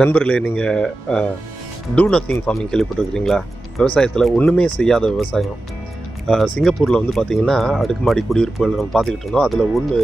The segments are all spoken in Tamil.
நண்பர்களே நீங்கள் டூ நத்திங் ஃபார்மிங் கேள்விப்பட்டிருக்கிறீங்களா? விவசாயத்தில் ஒன்றுமே செய்யாத விவசாயம். சிங்கப்பூரில் வந்து பார்த்தீங்கன்னா அடுக்குமாடி குடியிருப்புகள் நம்ம பார்த்துக்கிட்டு இருந்தோம். அதில் ஒன்று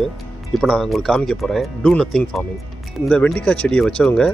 இப்போ நான் உங்களுக்கு காமிக்க போகிறேன் டூ நத்திங் ஃபார்மிங் இந்த வெண்டிக்காய் செடியை வச்சவங்க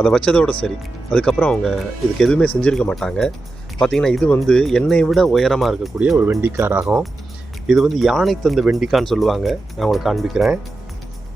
அதை வச்சதோட சரி. அதுக்கப்புறம் அவங்க இதுக்கு எதுவுமே செஞ்சுருக்க மாட்டாங்க. பார்த்தீங்கன்னா இது வந்து என்னை விட உயரமாக இருக்கக்கூடிய ஒரு வெண்டிக்காய் ரகம். இது வந்து யானை தந்த வெண்டிக்கான்னு சொல்லுவாங்க. நான் உங்களுக்கு காண்பிக்கிறேன்.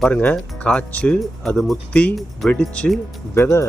பாருங்கள் காய்ச்சி அது முத்தி வெடித்து விதை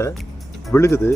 விழுகுது.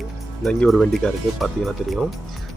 இங்கே ஒரு வெண்டிக்காய் இருக்குது பார்த்தீங்கன்னா தெரியும்.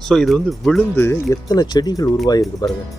ஸோ இது வந்து விழுந்து எத்தனை செடிகள் உருவாகிருக்கு பாருங்கள்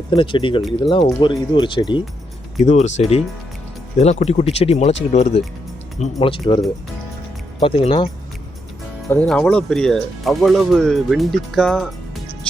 எத்தனை செடிகள்? இதெல்லாம் ஒவ்வொரு இது ஒரு செடி இது ஒரு செடி. இதெல்லாம் குட்டி குட்டி செடி முளைச்சிக்கிட்டு வருது. ம், முளைச்சிக்கிட்டு வருது. பார்த்தீங்கன்னா பார்த்தீங்கன்னா அவ்வளோ பெரிய அவ்வளவு வெண்டிக்காய்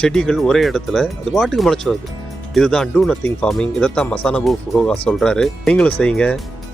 செடிகள் ஒரே இடத்துல அது பாட்டுக்கு முளைச்சி வருது. இதுதான் டூ நத்திங் ஃபார்மிங் இதைத்தான் மசானபு ஃபுகோகா சொல்கிறாரு நீங்களும் செய்யுங்க.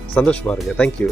சந்தோஷமாக இருங்க. தேங்க்யூ